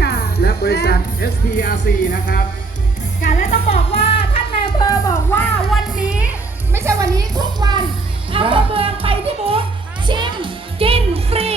ค่ะและบริษัท SPRC นะครับค่ะและต้องบอกว่าท่านนายอำเภอบอกว่าวันนี้ ไม่ใช่วันนี้ทุกวันอำเภอเมืองไปที่บูธชิมกินฟรี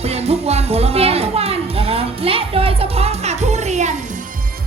เปลี่ยนทุกวันผลไม้เปลี่ยนทุกวันนะครับและโดยเฉพาะค่ะทุเรียน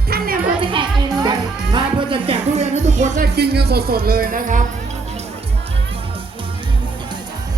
ท่านนายอำเภอจะแจกเองเลยมาเพื่อจะแจกทุเรียนให้ทุกคนได้กินกันสดๆเลยนะครับ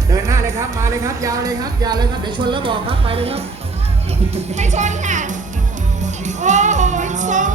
เดินหน้าเลยครับมาเลยครับยาวเลยครับยาวเลยครับเดี๋ยวชนแล้วบอกครับไปเลยครับไม่ชนค่ะ โอ้โหสม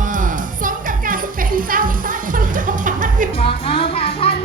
สมกับการเป็นเจ้าท่านคนจังหวัดฝากครับค่ะท่าน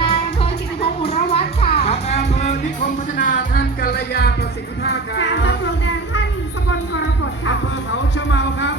นายอำเภอกิติพงศ์อุรวัฒน์ค่ะครับอำเภอนิคมพัฒนาท่านกัลยาประสิทธิภาพครัค่ะบอำเภอปลวกแดงท่านสกลกรกฎค่ะอำเภอเขาเชะเมาครับ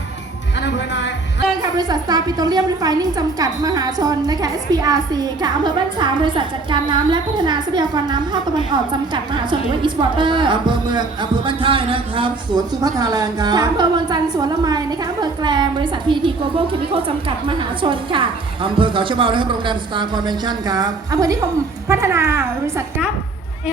ท่านอำเภอนายเดิน ค่ะบริษัทสตาร์ปิโตรเลียมรีไฟนิ่งจำกัดมหาชนนะคะ SPRC ค่ะอำเภอบ้านฉางบริษัทจัดการน้ำและพัฒนาทรัพยากรน้ำภาคตะวันออกจำกัดมหาชนหรือว่า East Water อำเภอเมืองอำเภอบ้านค่ายนะครับ สวนสุพัฒนาแลนด์ครัค่ะบอำเภอวังจันทร์สวนละไมนะคะอำเภอแกลงบริษัท PTT Global Chemical จำกัดมหาชนค่ะอำเภอเขาเชะเมานะครับ โรงแรมสตาร์คอนเวนชั่นครับ อำเภอนิคมพัฒนาบริษัทกัฟ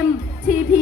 MTP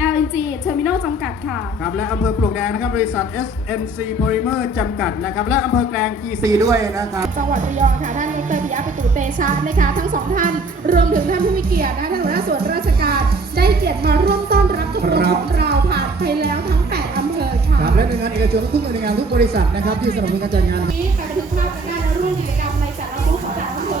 LNG Terminal จำกัดค่ะ ครับและอำเภอปลวกแดงนะครับบริษัท SNC Polymer จำกัดนะครับและอำเภอแกลง GC ด้วยนะครับจังหวัดระยองค่ะท่านดรปิยะปิตุเตชะนะคะทั้งสองท่านรวมถึงท่านผู้มีเกียรตินะคะท่านหัวหน้าส่วนราชการได้เกียรติมาร่วมต้อนรับขบวนครับของเราผ่านไปแล้วทั้ง 8อำเภอค่ะครับและหน่วยงานเอกชนทุกหน่วยงานทุกบริษัทนะครับที่สนับสนุนการจัดงานวันนี้การบันทึกภาพการร่วมกิจกรรมในแต่ละบูธของแต่ละอำเภอ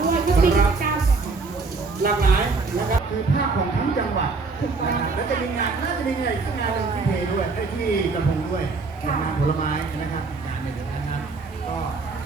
ด้วยก็มีกิจกรรมหลากหลายนะครับ คือภาพของทั้งจังหวัดนะครับและจะมีงานน่าจะมีงานอีกงานหนึ่งที่เพด้วยไอ้ยที่กระพงด้วยค่ะงานผลไม้นะครับอีกงานหนึ่งนะครับก็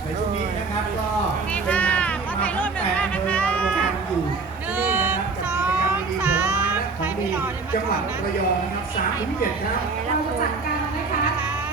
ในช่วงนี้นะครับก็เป็นงานที่มาทั้งแปดอำเภอมารวมกันอยู่ที่นี่นะครับกับกิจกรรมดีๆผลไม้และของดีจังหวัดระยองนะครับสามถึงเจ็ดครับ เราจะจัดการนะคะ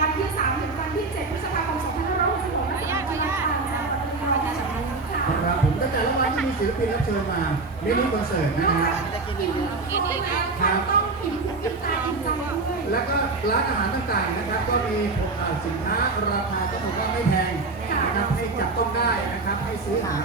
วันที่ 3 ถึงวันที่ 7 พฤษภาคม 2566ำคัญค่ะครับผมตั้งแต่ละวันที่มีศิลปินรับเชิญมามินิคอนเสิร์ตนะฮะอิ่มอิ่มนะคะต้องอิ่มหูอิ่มตาอิ่มใจด้วยแล้วก็ร้านอาหารต่างๆนะครับ ก็มีสินค้าราคาก็ถือว่าไม่แพงนะครับให้จับต้องได้นะครับให้ซื้อหา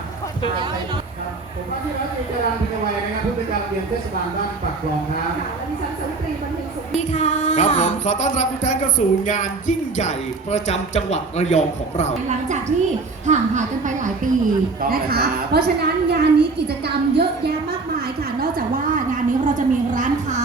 ครับผมว่าที่ร้านมีจรานพินวัยนะครับผู้บริการเรียนเทศบาลบ้านปากคลองครับค่ะและดิฉันสวิตรีบันเทิงสุข ดีค่ะครับผมขอต้อนรับทุกท่านเข้าสู่งานยิ่งใหญ่ประจำจังหวัดระยองของเรา หลังจากที่ห่างหายกันไปหลายปีต้องนะครัคะ บ เพราะฉะนั้นงานนี้กิจกรรมเยอะแยะมากมายค่ะ นอกจากว่างานนี้เราจะมีร้านค้า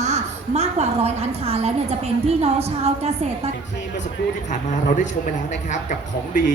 มากกว่าร้อยร้านค้าแล้วเนี่ยจะเป็นพี่น้องชาวเกษตร ที่เมื่อสักครู่ที่ผ่านมาเราได้ชมไปแล้วนะครับ กับของดี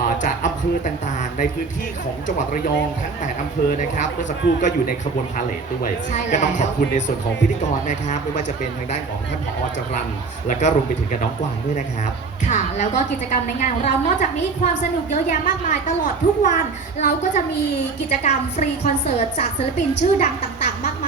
อ่าจากอำเภอต่างๆ ในพื้นที่ของจังหวัดระยองทั้ง8อำเภอนะครับเมื่อสักครู่ก็อยู่ในขบวนพาเลทด้วย ใช่แล้ว ก็ต้องขอบคุณในส่วนของพิธีกรนะครับไม่ว่าจะเป็นทางด้านของท่านผอจรันแล้วก็รวมไปถึงกับน้องกวางด้วยนะครับ ค่ะ แล้วก็กิจกรรมในงานของเรา นอกจากนี้ความสนุกเยอะแยะมากมายตลอดทุกวัน เราก็จะมีกิจกรรมฟรีคอนเสิร์ตจากศิลปินชื่อดังต่างๆ มากมาย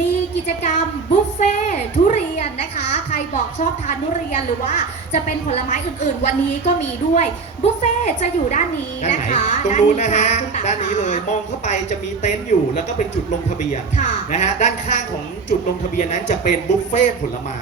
มีกิจกรรมบุฟเฟ่ทุเรียนนะคะ ใครบอกชอบทานทุเรียนหรือว่าจะเป็นผลไม้อื่นๆ วันนี้ก็มีด้วยบุฟเฟ่จะอยู่ด้านนี้ด้านนะไหนคะตรงนู้นนะฮะ คุณต๋ด้านนี้เลยมองเข้าไปจะมีเต็นท์อยู่แล้วก็เป็นจุดลงทะเบียนค่ะ นะฮะด้านข้างของจุดลงทะเบียนนั้นจะเป็นบุฟเฟ่ต์ผลไม้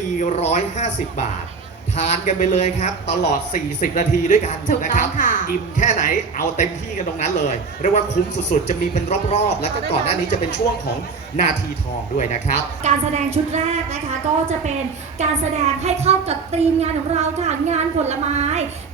450 บาท ทานกันไปเลยครับ ตลอด 40 นาทีด้วยกันนะครับอิ่มแค่ไหนเอาเต็มที่กันตรงนั้นเลยเรียกว่าคุ้มสุดๆ จะมีเป็นรอบๆ แล้วก็ก่อนหน้านี้จะเป็นช่วงของนาทีทองด้วยนะครับ การแสดงชุดแรกนะคะ ก็จะเป็นการแสดงให้เข้ากับธีมงานของเราค่ะงานผลไม้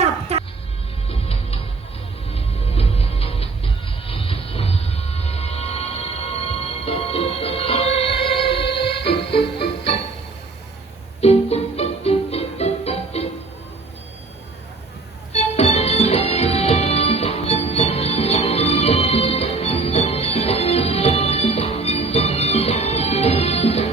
กับการ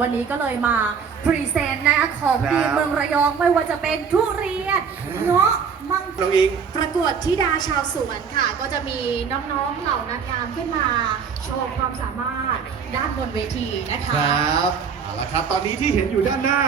วันนี้ก็เลยมาพรีเซนต์นะของดีเมืองระยองไม่ว่าจะเป็นทุเรียนเนาะมังคุดประกวดธิดาชาวสวนค่ะ ก็จะมีน้องๆเหล่านางงามขึ้นมา โชว์ความสามารถด้านบนเวทีนะคคะ รับเอาละครับ ตอนนี้ที่เห็นอยู่ด้านหน้า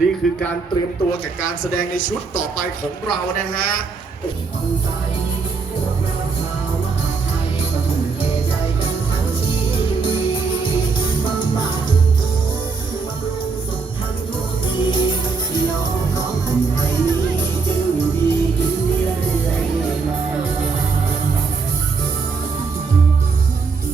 นี่คือการเตรียมตัวกับการแสดงในชุดต่อไปของเรานะฮะ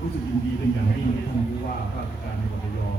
รู้สึกยินดีเป็นอย่างยิ่งที่ท่านผู้ว่าราชการจังหวัดระยอง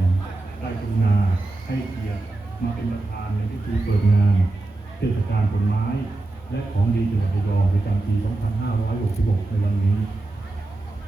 ได้กรุณาให้เกียรติมาเป็นประธานในพิธีเปิดงานเทศกาลผลไม้ และของดีจังหวัดระยองประจำปี 2566 ในวันนี้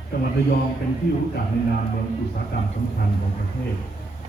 จังหวัดระยองเป็นที่รู้จักในนามเมืองอุตสาหกรรมสำคัญของประเทศ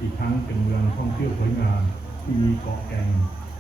อีกทั้งเป็นเมืองท่องเที่ยวสวยงามที่มีเกาะแก่ง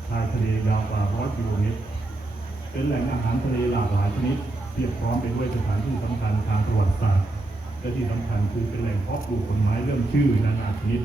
ชายทะเลยาวกว่าร้อยกิโลเมตร เป็นแหล่งอาหารทะเลหลากหลายชนิดเพียบพร้อมไปด้วยสถานที่สำคัญทางประวัติศาสตร์ และที่สำคัญคือเป็นแหล่งเพาะปลูกผลไม้เรื่องชื่อนานาชนิด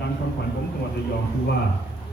ดังคำขวัญของจังหวัดระยองคือว่า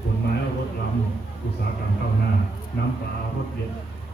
ผลไม้รสล้ำอุตสาหกรรมก้าวหน้า น้ำปลารสเด็ด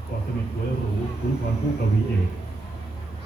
ก่อสนิทสวยหรูคุ้นครผู้กวีเอก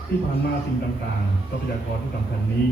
ที่ผ่านมาสิ่งต่างๆทรัพยากรที่สำคัญนี้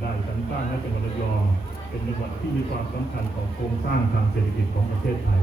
ได้สรรสร้างให้จังหวัดระยอง เป็นจังหวัดที่มีความสำคัญของโครงสร้างทางเศรษฐกิจของประเทศไทย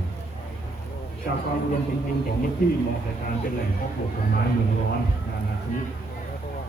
จากความรวมสมบูรณ์ของพื้นที่มาะแก่การเป็นแหล่งเพาะปลูกผลไม้เมืองร้อนนานาชนิด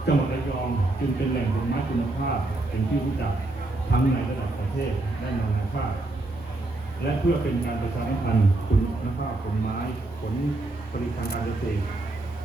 จังหวัดระยองจึงเป็นแหล่งผลไม้คุณภาพเป็นที่รู้จักทั้งในระดับประเทศและนานาชาติและเพื่อเป็นการประชาสัมพันธ์คุณภาพผลไม้ผลผลิตทางการเกษตร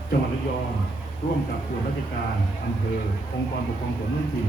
จังหวัดระยองร่วมกับส่วนราชการอำเภอ องค์กรปกครองส่วนท้องถิ่น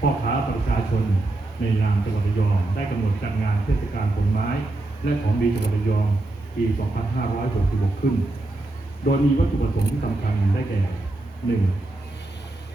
พ่อค้าประชาชนในนามจังหวัดระยองได้กำหนดจัดงานเทศกาลผลไม้ และของดีจังหวัดระยองปี 2566 ขึ้น โดยมีวัตถุประสงค์ที่สำคัญได้แก่ 1.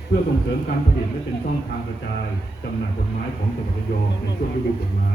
เพื่อส่งเสริมการผลิตและเป็นช่องทางกระจายจำหน่ายผลไม้ของจังหวัดระยองในช่วงฤดูผลไม้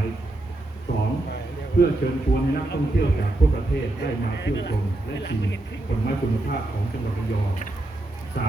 2. เพื่อเชิญชวนให้นักท่องเที่ยวจากทั่วประเทศได้มาเที่ยวชมและชิมผลไม้คุณภาพของจังหวัดระยอง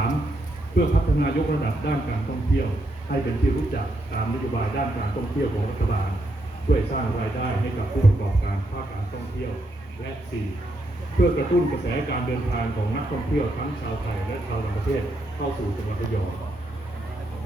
3. เพื่อพัฒนายกระดับด้านการท่องเที่ยว ให้เป็นที่รู้จักตามนโยบายด้านการท่องเที่ยวของรัฐบาลช่วยสร้างรายได้ให้กับผู้ประกอบการภาคการท่องเที่ยว และ 4. เพื่อกระตุ้นกระแสการเดินทางของนักท่องเที่ยวทั้งชาวไทยและชาวต่างประเทศเข้าสู่จังหวัดระยอง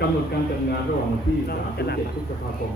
กำหนดการจัดงานระหว่างวันที่3-7พฤษภาคม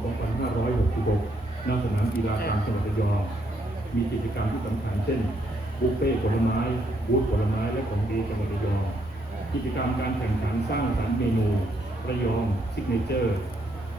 2566ณสนามกีฬากลางจังหวัดระยองมีกิจกรรมที่สำคัญเช่นบุฟเฟ่ต์ผลไม้บูธผลไม้และของดีจังหวัดระยองกิจกรรมการแข่งขันสร้างสรรค์เมนูระยองซิกเนเจอร์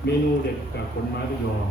เมนูเด็ดจากผลไม้ระยอง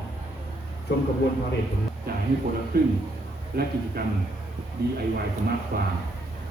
ชมกระบวนพาเหรดผลจ่ายให้คนละครึ่งและกิจกรรม DIY สมาร์ทฟาร์ม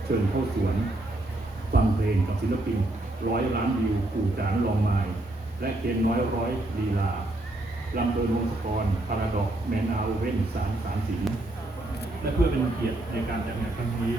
เชิญเข้าสวนฟังเพลงกับศิลปิน ร้อยล้านวิวปู่จานลองไม้และเกณฑ์น้อยร้อยลีลาลำเบินวงศกรพาราดอกแมนอาเว่นสามสามสิงและเพื่อเป็นเกียรติในการจัดงานครั้งนี้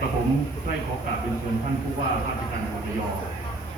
กระผมได้ขอกราบเป็นเชิญท่านผู้ว่าราชการจังหวัดระยอง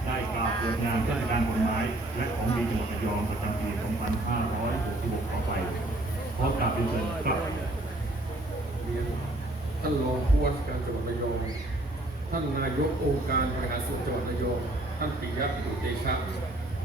ได้กล่าวเปิดงานเทศกาลผลไม้ และของดีจังหวัดระยองประจำปี 2566 ต่อไปขอกราบเป็นเชิญครับ เรียนท่านรองผู้ว่าราชการจังหวัดระยองท่านนายกองค์การบริหารส่วนจังหวัดระยองท่านปิยะอุเตชะ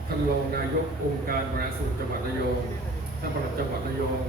ท่านรองนายกองค์การบริหารส่วนจังหวัดระยองท่านปลัดจังหวัดระยอง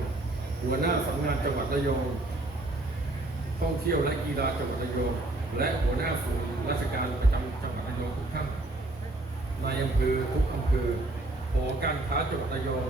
หัวหน้าสำนักงานจังหวัดระยองท่องเที่ยวและกีฬาจังหวัดระยองและหัวหน้าศูนย์ราชการประจำจังหวัดระยองทุกท่านนายอำเภอทุกอำเภอหอการค้าจังหวัดระยอง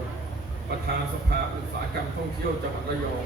ประธานสภาอุตสาหกรรมท่องเที่ยวจังหวัดระยอง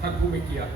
ท่านผู้มีเกียรติ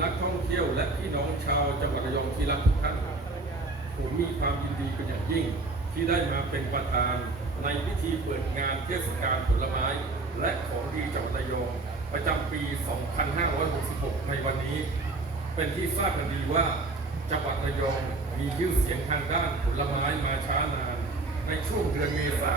นักท่องเที่ยวและพี่น้องชาวจังหวัดระยองที่รักทุกท่านผมมีความยินดีเป็นอย่างยิ่ง ที่ได้มาเป็นประธานในพิธีเปิดงานเทศกาลผลไม้ และของดีจังหวัดระยอง ประจำปี 2566 ในวันนี้ เป็นที่ทราบกันดีว่าจังหวัดระยองมีชื่อเสียงทางด้านผลไม้มาช้านาน ในช่วงเดือนเมษา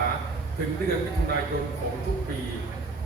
ถึงเดือนมิถุนายนของทุกปี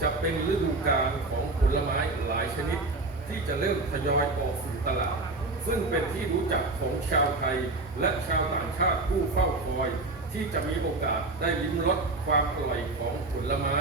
จะเป็นฤดูกาลของผลไม้หลายชนิด ที่จะเริ่มทยอยออกสู่ตลาด ซึ่งเป็นที่รู้จักของชาวไทย และชาวต่างชาติผู้เฝ้าคอย ที่จะมีโอกาสได้ลิ้มรสความอร่อยของผลไม้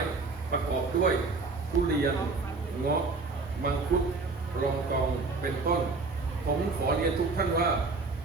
ประกอบด้วยทุเรียนเงาะ มังคุดรองกองเป็นต้น ผมขอเรียนทุกท่านว่า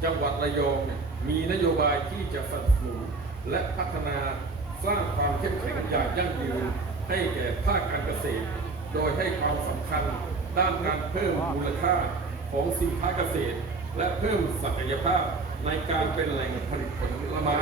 จังหวัดระยองมีนโยบายที่จะสนับสนุนและพัฒนาสร้างความเข้มแข็งอย่างยั่งยืน ให้แก่ภาคการเกษตร โดยให้ความสำคัญด้านการเพิ่มมูลค่าของสินค้าเกษตร และเพิ่มศักยภาพในการเป็นแหล่งผลิตผลไม้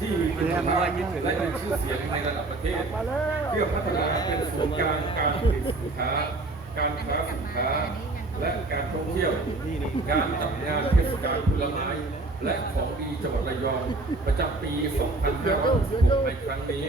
ที่มีคุณภาพและมีชื่อเสียงในระดับประเทศ เพื่อพัฒนาเป็นศูนย์กลางการผลิตสินค้า การค้าสินค้า และการท่องเที่ยว การจัดงานเทศกาลผลไม้และของดีจังหวัดระยองประจำปี 2566ในครั้งนี้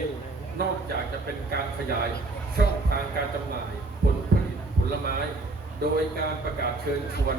นอกจากจะเป็นการขยายช่องทางการจำหน่ายผลผลิตผลไม้ โดยการประกาศเชิญชวน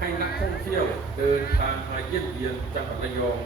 ให้นักท่องเที่ยวเดินทางมาเยี่ยมเยียนจังหวัดระยอง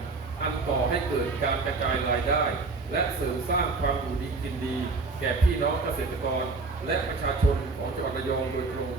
อันก่อให้เกิดการกระจายรายได้ และเสริมสร้างความอยู่ดีกินดี แก่พี่น้องเกษตรกร และประชาชนของจังหวัดระยองโดยตรง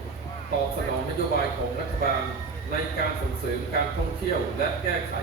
ตอบสนองนโยบายของรัฐบาล ในการส่งเสริมการท่องเที่ยว และแก้ไข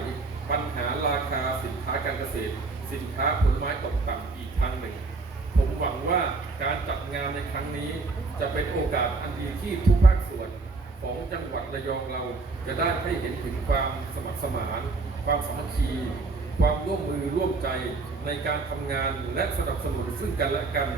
ปัญหาราคาสินค้าการเกษตร สินค้าผลไม้ตกต่ำ ครั้งหนึ่ง ผมหวังว่าการจัดงานในครั้งนี้ จะเป็นโอกาสอันดีที่ทุกภาคส่วนของจังหวัดระยองเราจะได้ให้เห็นถึงความสมัครสมาน ความสามัคคี ความร่วมมือร่วมใจในการทำงานและสนับสนุนซึ่งกันและกัน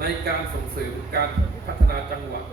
ในการส่งเสริมการพัฒนาจังหวัด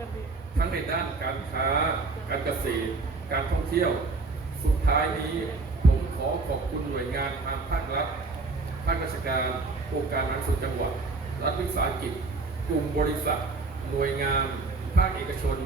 ทั้งในด้านการค้า การเกษตร การท่องเที่ยว สุดท้ายนี้ผมขอขอบคุณหน่วยงานทางภาครัฐ ราชการองค์การบริหารส่วนจังหวัด รัฐวิสาหกิจ กลุ่มบริษัท หน่วยงาน ภาคเอกชน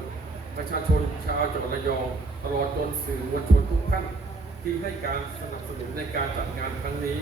ประชาชนชาวจังหวัดระยองตลอดจนสื่อมวลชนทุกท่านที่ให้การสนับสนุนในการจัดงานครั้งนี้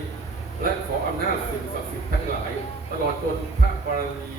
และขออำนาจสิ่งศักดิ์สิทธิ์ทั้งหลาย ตลอดจนพระบารมี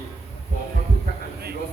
ของพระพุทธอัญชีรส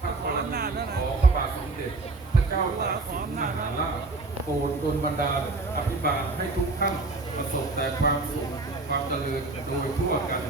พระบารมีของพระบาทสมเด็จพระเจ้าตากสินมหาราชโปรดดลบันดาลอภิบาลให้ทุกท่านประสบแต่ความสุข ความเจริญโดยทั่วกัน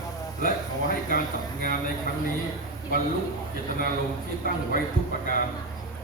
และขอให้การจัดงานในครั้งนี้ บรรลุเจตนารมณ์ที่ตั้งไว้ทุกประการ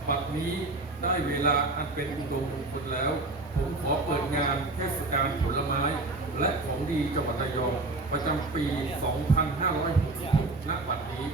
บัดนี้ได้เวลาอันเป็นอุดมมงคลแล้ว ผมขอเปิดงานเทศกาลผลไม้ และของดีจังหวัดระยองประจำปี 2566ณบัดนี้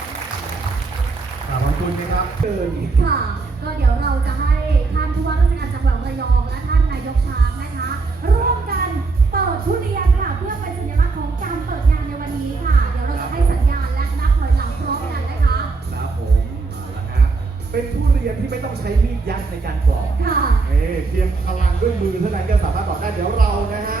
ขอบ คุณนะครับเดินค่ะ ก็เดี๋ยวเราจะให้ท่านผู้ว่าราชการจังหวัดระยองและท่านนายกช้างนะคะ ร่วมกันเปิดทุเรียนค่ะเพื่อเป็นสัญลักษณ์ของการเปิดงานในวันนี้ค่ะ เดี๋ยวเราจะให้สัญญาณและนับถอยหลังพร้อมกันนะคะครับผมเอาละฮะเป็นทุเรียนที่ไม่ต้องใช้มีดยัดในการปอกค่ะ เอ้เพียงพลังด้วยมือเท่านั้นก็สามารถบอกได้เดี๋ยวเรานะฮะ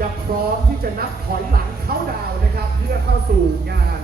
จะพร้อมที่จะนับถอยหลังเข้าดาวน์นะครับ เพื่อเข้าสู่งาน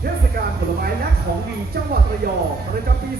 เทศกาลผลไม้และของดีจังหวัดระยองประจำปี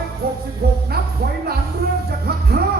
2566 นับถอยหลังเรื่องจะพักท่า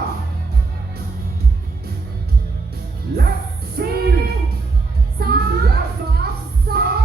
และสี่สามสาม